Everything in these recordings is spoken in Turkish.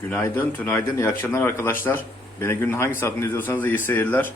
Günaydın, tünaydın, iyi akşamlar arkadaşlar. Beni günün hangi saatinde izliyorsanız iyi seyirler.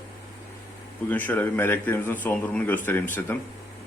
Bugün şöyle bir meleklerimizin son durumunu göstereyim istedim.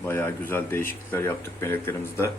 Bayağı güzel değişiklikler yaptık meleklerimizde.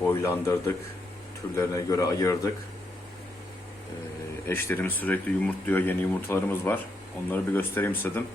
Boylandırdık, türlerine göre ayırdık. Ee, eşlerimiz sürekli yumurtluyor, yeni yumurtalarımız var. Onları bir göstereyim istedim.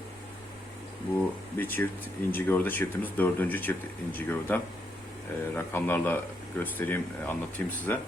Bu bir çift inci gövde çiftimiz, dördüncü çift inci gövdem. Ee, rakamlarla göstereyim, e, anlatayım size.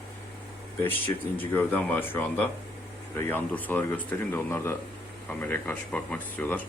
5 çift inci gövdem var şu anda. Şöyle yan dursalar göstereyim de onlar da kameraya karşı bakmak istiyorlar.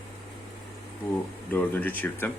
Bu dördüncü çiftim.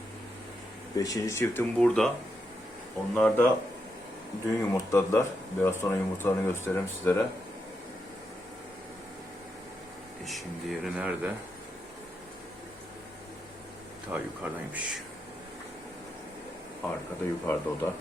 Beşinci çiftim burada. Onlar da dün yumurtladılar. Biraz sonra yumurtalarını göstereyim sizlere. E şimdi yeri nerede? Ta yukarıdaymış. Arkada yukarıda o da.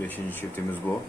Beşinci çiftimiz bu.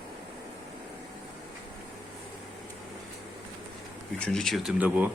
Üçüncü çiftim de bu.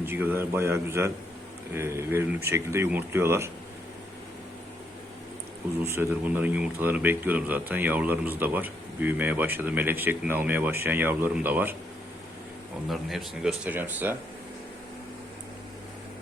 İnci gövdeler bayağı güzel, e, verimli bir şekilde yumurtluyorlar. Uzun süredir bunların yumurtalarını bekliyordum zaten. Yavrularımız da var. Büyümeye başladı. Melek şeklini almaya başlayan yavrularım da var. Onların hepsini göstereceğim size.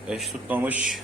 Eş tutmamış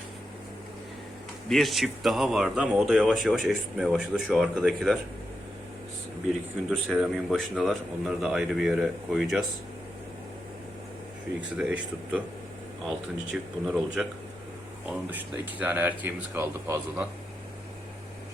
bir çift daha vardı ama o da yavaş yavaş eş tutmaya başladı. Şu arkadakiler. Bir iki gündür seramiğin başındalar. Onları da ayrı bir yere koyacağız. Şu ikisi de eş tuttu. Altıncı çift bunlar olacak. Onun dışında iki tane erkeğimiz kaldı fazladan.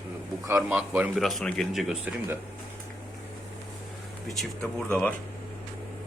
Şimdi bu karma akvaryum biraz sonra gelince göstereyim de. Bir çift de burada var.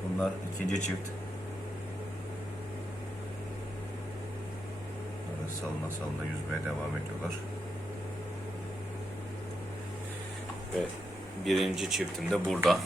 Bunlar ikinci çift. Böyle salına salına yüzmeye devam ediyorlar. Ve birinci çiftim de burada.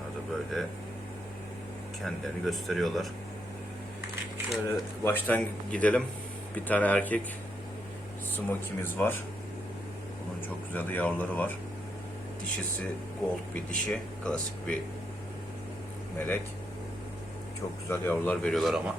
Bunlar da böyle kendilerini gösteriyorlar. Şöyle baştan gidelim. Bir tane erkek smokimiz var. Bunun çok güzel de yavruları var. Dişisi gold bir dişi. Klasik bir melek. Çok güzel yavrular veriyorlar ama.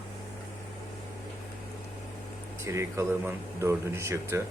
Trikalımın dördüncü çifti.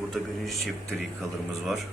Burada birinci çift trikalırımız var.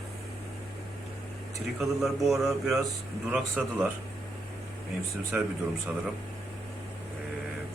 Trikalırlar bu ara biraz duraksadılar. Mevsimsel bir durum sanırım.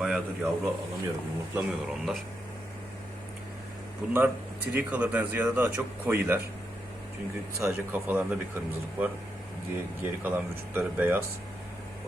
Bayağıdır yavru alamıyorum, yumurtlamıyorlar onlar. Bunlar trikalırdan ziyade daha çok koyiler. Çünkü sadece kafalarında bir kırmızılık var. Ge- Geri kalan vücutları beyaz.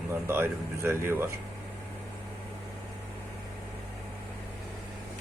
Onların da ayrı bir güzelliği var.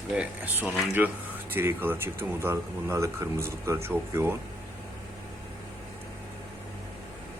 Ve sonuncu tricolor çıktı. Bunlar, bunlar da kırmızılıkları çok yoğun.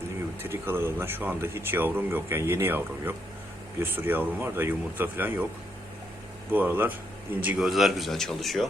Dediğim gibi tricolor'dan şu anda hiç yavrum yok. Yani yeni yavrum yok. Bir sürü yavrum var da yumurta falan yok. Bu aralar inci gözler güzel çalışıyor.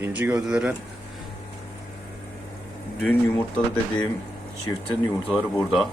İnci gövdelerin dün yumurtladı dediğim çiftin yumurtaları burada.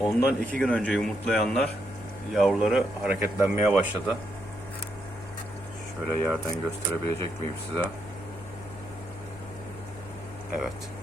Ondan iki gün önce yumurtlayanlar yavruları hareketlenmeye başladı. Şöyle yerden gösterebilecek miyim size? Evet.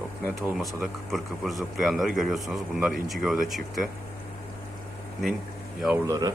Çok net olmasa da kıpır kıpır zıplayanları görüyorsunuz. Bunlar inci gövde çiftinin yavruları.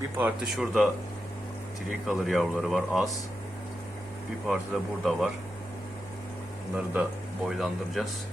Bir parti şurada tricolor yavruları var az. Bir parti de burada var. Bunları da boylandıracağız.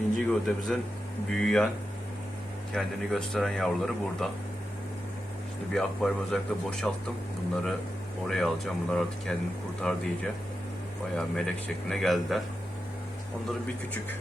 İnci gövdemizin büyüyen, kendini gösteren yavruları burada. Şimdi bir akvaryum özellikle boşalttım. Bunları oraya alacağım. Bunlar artık kendini kurtardı iyice. Bayağı melek şekline geldiler. Onların bir küçük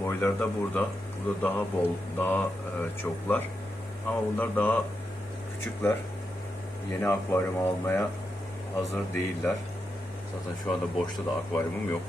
boyları da burada. Burada daha bol, daha e, çoklar. Ama bunlar daha küçükler. Yeni akvaryum almaya hazır değiller. Zaten şu anda boşta da akvaryumum yok.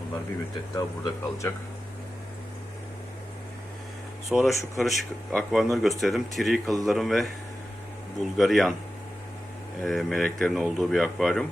Bunlar bir müddet daha burada kalacak. Sonra şu karışık akvaryumları gösterelim. Trikalıların ve Bulgarian e, meleklerin olduğu bir akvaryum.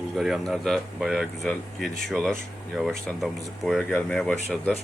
Bulgaryanlar da baya güzel gelişiyorlar. Yavaştan damızlık boya gelmeye başladılar.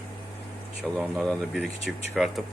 İnşallah onlardan da bir iki çift çıkartıp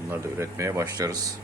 onları da üretmeye başlarız.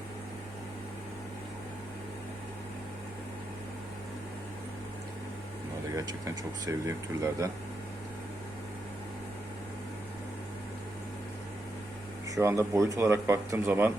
Bunlar da gerçekten çok sevdiğim türlerden. Şu anda boyut olarak baktığım zaman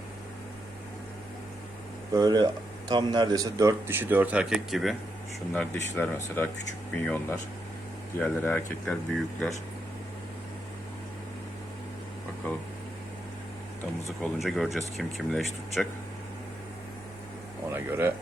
böyle tam neredeyse 4 dişi 4 erkek gibi. Şunlar dişiler mesela küçük minyonlar. Diğerleri erkekler büyükler. Bakalım. Damızlık olunca göreceğiz kim kimle eş tutacak. Ona göre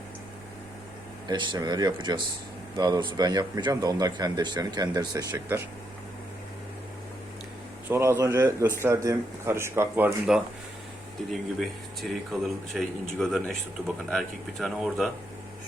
eşlemeleri yapacağız. Daha doğrusu ben yapmayacağım da onlar kendi eşlerini kendileri seçecekler. Sonra az önce gösterdiğim karışık akvaryumda dediğim gibi tri kalır şey inci göllerin eş tuttu. Bakın erkek bir tane orada.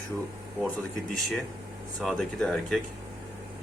Şu ortadaki dişi, sağdaki de erkek.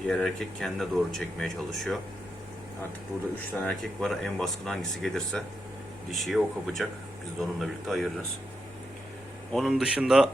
Diğer erkek kendine doğru çekmeye çalışıyor. Artık burada üç tane erkek var. En baskın hangisi gelirse dişiyi o kapacak. Biz de onunla birlikte ayırırız. Onun dışında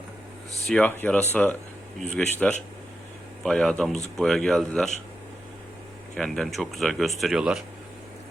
siyah yarasa yüzgeçler. Bayağı damızlık boya geldiler. Kendilerini çok güzel gösteriyorlar.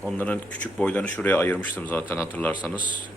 Onların küçük boylarını şuraya ayırmıştım zaten hatırlarsanız.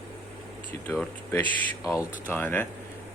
2, 4, 5, 6 tane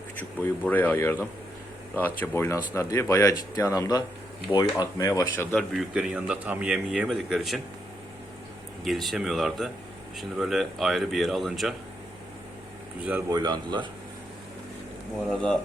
küçük boyu buraya ayırdım. Rahatça boylansınlar diye bayağı ciddi anlamda boy atmaya başladılar. Büyüklerin yanında tam yem yiyemedikleri için gelişemiyorlardı. Şimdi böyle ayrı bir yere alınca güzel boylandılar. Bu arada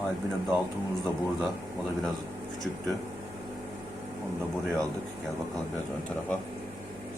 albino daltonumuz da burada. O da biraz küçüktü. Onu da buraya aldık. Gel bakalım biraz ön tarafa.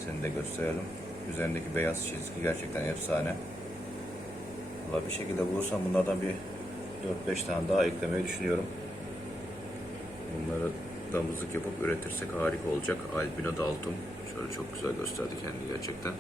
Seni de gösterelim. Üzerindeki beyaz çizgi gerçekten efsane. Valla bir şekilde bulursam bunlardan bir 4-5 tane daha eklemeyi düşünüyorum. Bunları damızlık yapıp üretirsek harika olacak. Albino Dalton. Şöyle çok güzel gösterdi kendini gerçekten.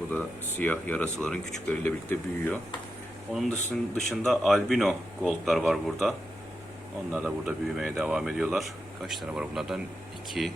Bu da siyah yarasaların küçükleriyle birlikte büyüyor. Onun dışın- dışında albino goldlar var burada. Onlar da burada büyümeye devam ediyorlar. Kaç tane var bunlardan? 2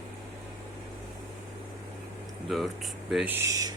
4 5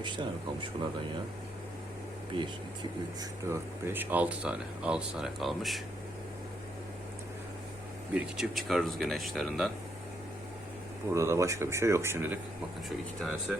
5 tane mi kalmış bunlardan ya? 1 2 3 4 5 6 tane. 6 tane kalmış. Bir iki çift çıkarırız gene içlerinden. Burada da başka bir şey yok şimdilik. Bakın şu iki tanesi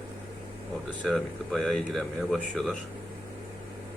orada seramikle bayağı ilgilenmeye başlıyorlar.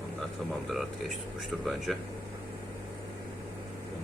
Onlar tamamdır artık eş tutmuştur bence.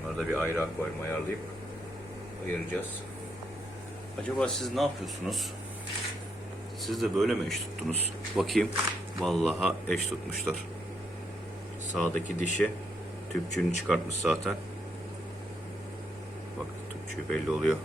Onları da bir ayrı akvaryum ayarlayıp ayıracağız. Acaba siz ne yapıyorsunuz? Siz de böyle mi eş tuttunuz? Bakayım. Vallaha eş tutmuşlar. Sağdaki dişi tüpçüğünü çıkartmış zaten. Bak tüpçüğü belli oluyor.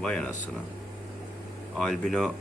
Vay anasını. Albino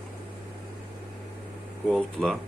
Gold'la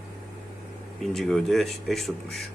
inci gövde eş, eş tutmuş.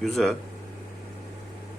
Güzel.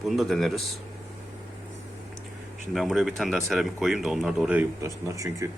Bunu da deneriz. Şimdi ben buraya bir tane daha seramik koyayım da onlar da oraya yumurtlasınlar. Çünkü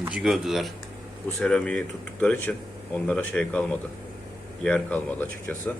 inci gövdeler bu seramiği tuttukları için onlara şey kalmadı. Yer kalmadı açıkçası.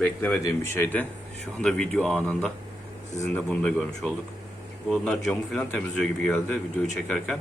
Beklemediğim bir şeydi. Şu anda video anında sizin de bunu da görmüş olduk. Bunlar camı falan temizliyor gibi geldi videoyu çekerken.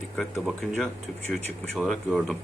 Dikkatle bakınca tüpçüğü çıkmış olarak gördüm.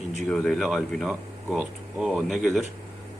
İnci gövdeyle albino gold. O ne gelir?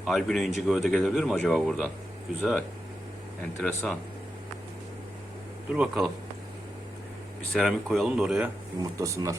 Albino inci gövde gelebilir mi acaba buradan? Güzel. Enteresan. Dur bakalım. Bir seramik koyalım da oraya yumurtlasınlar.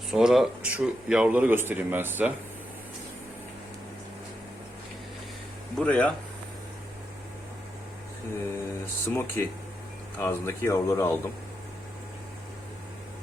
Sonra şu yavruları göstereyim ben size. Buraya eee smoky tarzındaki yavruları aldım.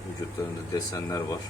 Vücutlarında desenler var.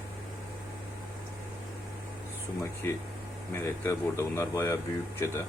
Sumaki melekler burada. Bunlar bayağı büyükçe de.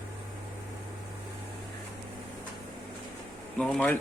Normal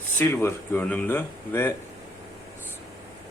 silver görünümlü ve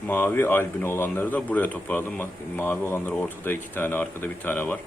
mavi albino olanları da buraya topladım. Ma- Mavi olanları ortada iki tane, arkada bir tane var.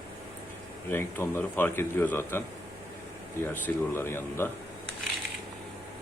Renk tonları fark ediliyor zaten. Diğer silverların yanında.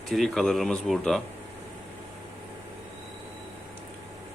Trikalarımız burada.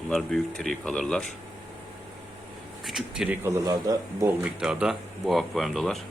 Bunlar büyük trikalarlar. Küçük trikalılar da bol miktarda bu akvaryumdalar.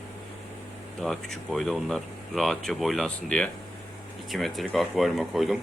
Daha küçük boyda onlar rahatça boylansın diye 2 metrelik akvaryuma koydum.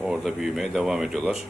Orada büyümeye devam ediyorlar.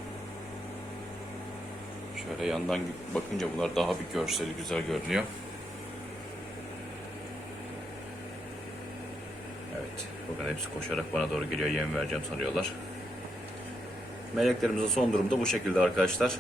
Şöyle yandan bakınca bunlar daha bir görseli güzel görünüyor. Evet, bakın hepsi koşarak bana doğru geliyor yem vereceğim sanıyorlar. Meleklerimizin son durumu da bu şekilde arkadaşlar.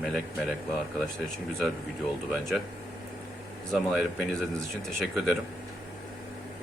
melek melekli arkadaşlar için güzel bir video oldu bence. Zaman ayırıp beni izlediğiniz için teşekkür ederim.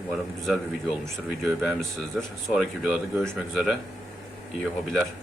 Umarım güzel bir video olmuştur. Videoyu beğenmişsinizdir. Sonraki videolarda görüşmek üzere. İyi hobiler.